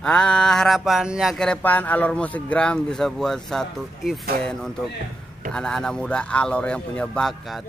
Ah, harapannya ke depan Alor Musik Gram bisa buat satu event untuk anak-anak muda Alor yang punya bakat.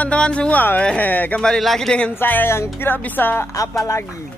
Teman-teman semua, eh, kembali lagi dengan saya yang tidak bisa apa lagi.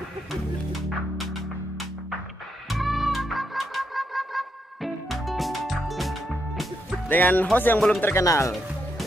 Dengan host yang belum terkenal.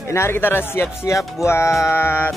Ini hari kita siap-siap buat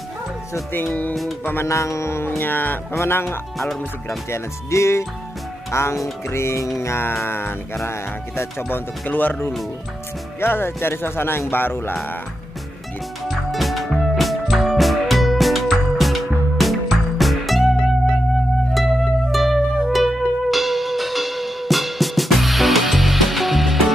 syuting pemenangnya pemenang Alur Musik Gram Challenge di angkringan karena kita coba untuk keluar dulu ya cari suasana yang baru lah gitu.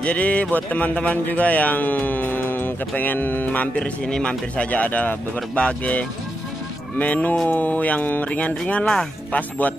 Jadi buat teman-teman juga yang kepengen mampir di sini mampir saja ada berbagai menu yang ringan-ringan lah pas buat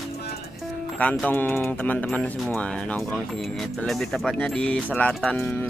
kantong teman-teman semua nongkrong sini. Lebih tepatnya di selatan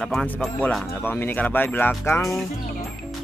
lapangan sepak bola, lapangan mini Kalabai belakang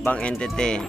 Bank NTT.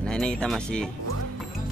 Nah ini kita masih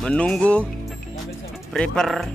menunggu prepare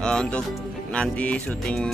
uh, untuk nanti syuting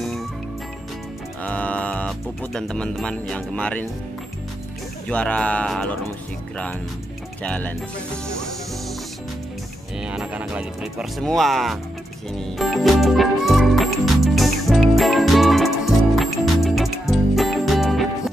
uh, Puput dan teman-teman yang kemarin juara Alur Musik Grand Challenge. Ini anak-anak lagi prepare semua di sini.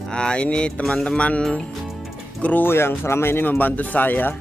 Nah, ini teman-teman kru yang selama ini membantu saya.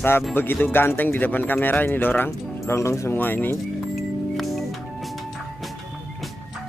Saya begitu ganteng di depan kamera ini dorang, dong semua ini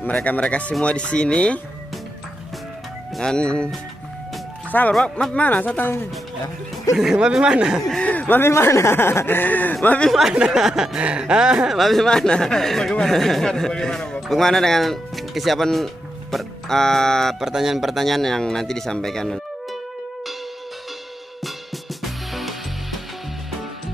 mereka-mereka semua di sini. Dan sabar pak. Maaf mana? Saya tanya ya. maaf mana? Maaf mana? Maaf mana? Ah, maaf mana? Bagaimana? Dengan kesiapan pertanyaan-pertanyaan uh, yang nanti disampaikan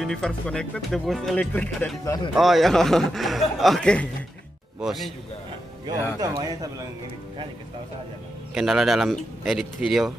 Universe Connected, The Bus Electric ada di sana. Oh ya, oke. Bos. Ini juga. Yo, ya, itu kan. makanya saya bilang ini kan tahu saja. Kendala dalam edit video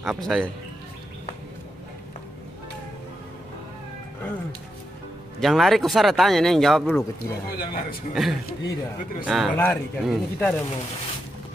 apa saja? Jangan lari kok Sarah tanya nih jawab dulu ke tidak. Oh, jangan lari. tidak. Nah. lari kan. Hmm. Ini kita ada mau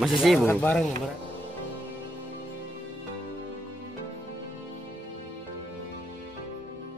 masih sibuk. Bareng, bareng.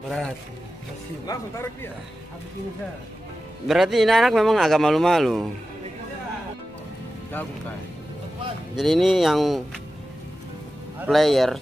Berat. Langsung tarik dia. Berarti ini anak memang agak malu-malu. Jadi ini yang player.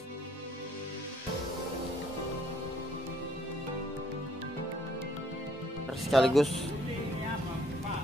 Sekaligus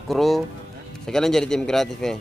kru. Sekalian jadi tim kreatif ya.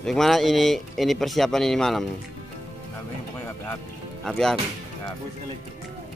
Bagaimana ini ini persiapan ini malam api-api api-api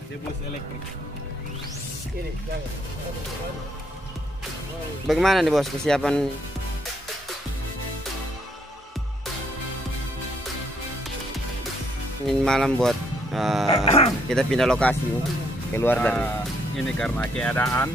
bus elektrik. Ini bagaimana nih bos kesiapan? Ini malam buat uh, kita pindah lokasi keluar dari uh, ini karena keadaan.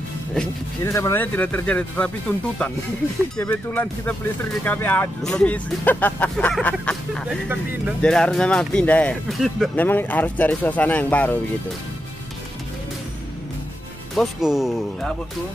Ini sebenarnya tidak terjadi tetapi tuntutan. Kebetulan kita pelistrik di KPA lebih jadi kita pindah. Jadi harus memang pindah ya? Pindah. memang harus cari suasana yang baru begitu bosku. Ya, bosku.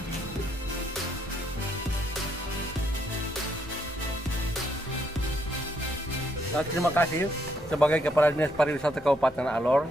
Nah, terima kasih sebagai Kepala Dinas Pariwisata Kabupaten Alor.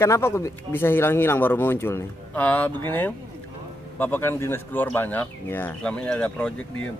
Kenapa kok bisa hilang-hilang baru muncul nih? Uh, begini, Bapak kan dinas keluar banyak. Ya. Selama ini ada proyek di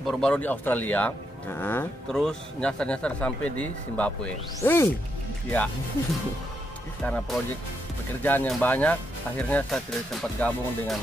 baru-baru di Australia. Uh -huh. Terus nyasar-nyasar sampai di Zimbabwe. Eh. Ya. karena proyek pekerjaan yang banyak akhirnya saya tidak sempat gabung dengan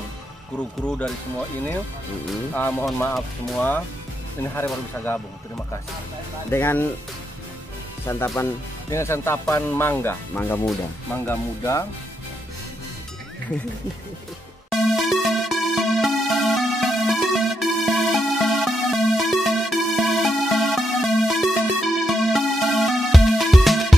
kru-kru dari semua ini mm-hmm. uh, mohon maaf semua ini hari baru bisa gabung terima kasih dengan santapan dengan santapan mangga, mangga muda. mangga muda.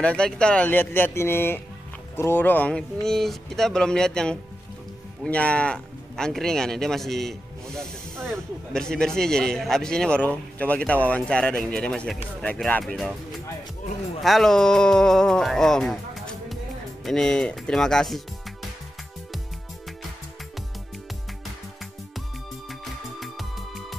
Nah, dari tadi kita lihat-lihat ini kru doang. Ini kita belum lihat yang punya angkringan ya. Dia masih bersih-bersih jadi habis ini baru coba kita wawancara dengan dia dia masih rapi-rapi toh. Halo Om. Ini terima kasih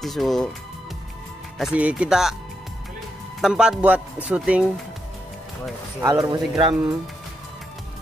Tisu kasih kita tempat buat syuting alur musik gram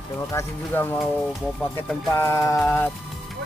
terima kasih juga mau mau pakai tempat.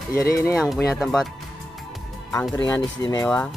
Jadi ini yang punya tempat angkringan istimewa.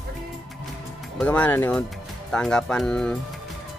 Bagaimana nih untuk tanggapan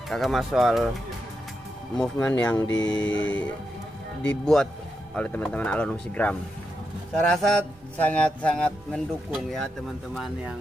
kakak mas soal movement yang di dibuat oleh teman-teman alur musik gram saya rasa sangat-sangat mendukung ya teman-teman yang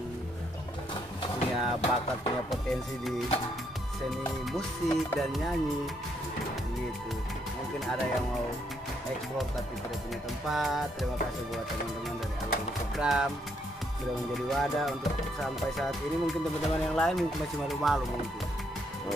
punya bakat punya potensi di seni musik dan nyanyi. Gitu. Mungkin ada yang mau eksplor tapi tidak punya tempat. Terima kasih buat teman-teman dari Alam Instagram. Sudah menjadi wadah untuk sampai saat ini. Mungkin teman-teman yang lain mungkin masih malu-malu mungkin.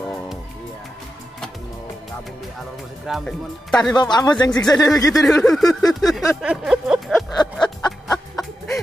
Oh. Iya. Mau gabung di Alur Musik Gram cuman tadi Bapak Amos yang siksa dia begitu dulu.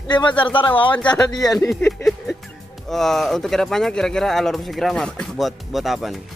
Dia mah cara-cara wawancara dia nih Eh, untuk ke depannya kira-kira alur musik grammar buat buat apa nih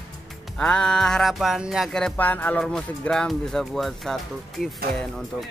Ah, harapannya ke depan Alor Musik Gram bisa buat satu event untuk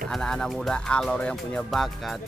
anak-anak muda Alor yang punya bakat.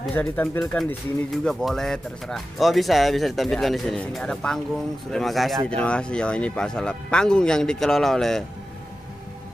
Bisa ditampilkan di sini juga boleh terserah. oh bisa ya bisa ditampilkan Ya, di sini ada panggung. sudah terima kasih disediakan. terima kasih oh ini Pak Salah panggung yang dikelola oleh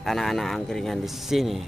anak-anak angkringan di sini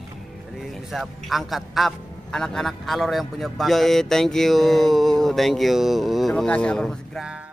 Jadi bisa angkat up anak-anak Alor yang punya bakat. Yoi, thank you, thank you. Terima kasih Alor Musik Gram.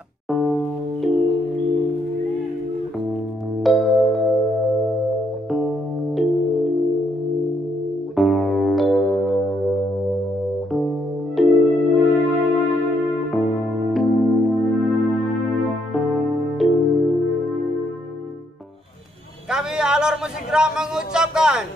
Kami Alor Musik Gram mengucapkan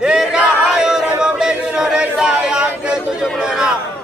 Dirgahayu Republik Indonesia 过来啦